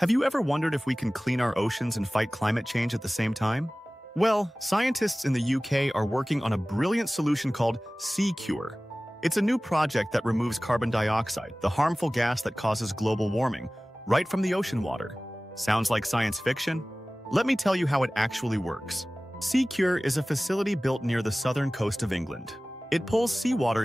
Have you ever wondered if we can clean our oceans and fight climate change at the same time? Well, scientists in the UK are working on a brilliant solution called SeaCURE. It's a new project that removes carbon dioxide, the harmful gas that causes global warming, right from the ocean water. Sounds like science fiction? Let me tell you how it actually works. SeaCURE is a facility built near the southern coast of England. It pulls seawater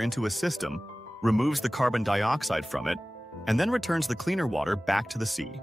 into a system, removes the carbon dioxide from it, and then returns the cleaner water back to the sea.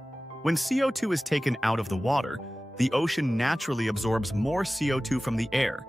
When CO2 is taken out of the water, the ocean naturally absorbs more CO2 from the air,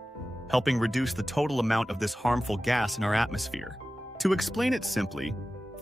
helping reduce the total amount of this harmful gas in our atmosphere. To explain it simply,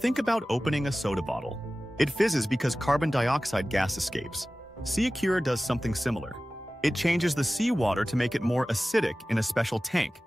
think about opening a soda bottle. It fizzes because carbon dioxide gas escapes. SeaCURE does something similar. It changes the seawater to make it more acidic in a special tank,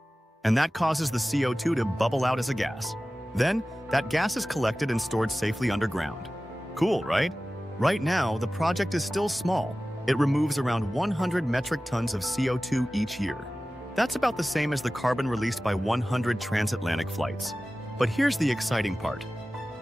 and that causes the CO2 to bubble out as a gas. Then, that gas is collected and stored safely underground. Cool, right? Right now, the project is still small. It removes around 100 metric tons of CO2 each year. That's about the same as the carbon released by 100 transatlantic flights. But here's the exciting part.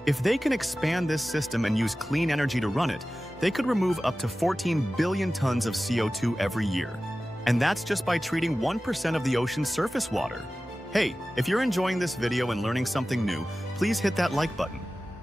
If they can expand this system and use clean energy to run it, they could remove up to 14 billion tons of CO2 every year. And that's just by treating 1% of the ocean's surface water. Hey, if you're enjoying this video and learning something new, please hit that like button.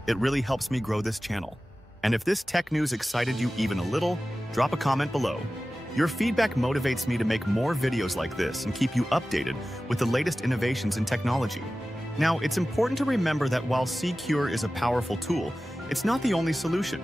It really helps me grow this channel. And if this tech news excited you even a little, drop a comment below. Your feedback motivates me to make more videos like this and keep you updated with the latest innovations in technology. Now, it's important to remember that while SeaCURE is a powerful tool, it's not the only solution.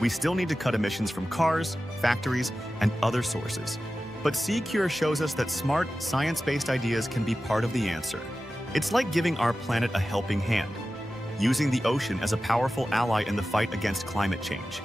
We still need to cut emissions from cars, factories, and other sources. But SeaCURE shows us that smart, science-based ideas can be part of the answer. It's like giving our planet a helping hand using the ocean as a powerful ally in the fight against climate change.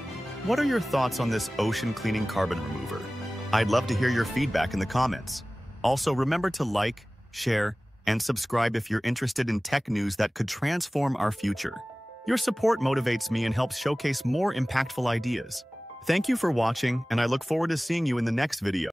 What are your thoughts on this ocean cleaning carbon remover? I'd love to hear your feedback in the comments. Also, remember to like, share, and subscribe if you're interested in tech news that could transform our future. Your support motivates me and helps showcase more impactful ideas. Thank you for watching, and I look forward to seeing you in the next video.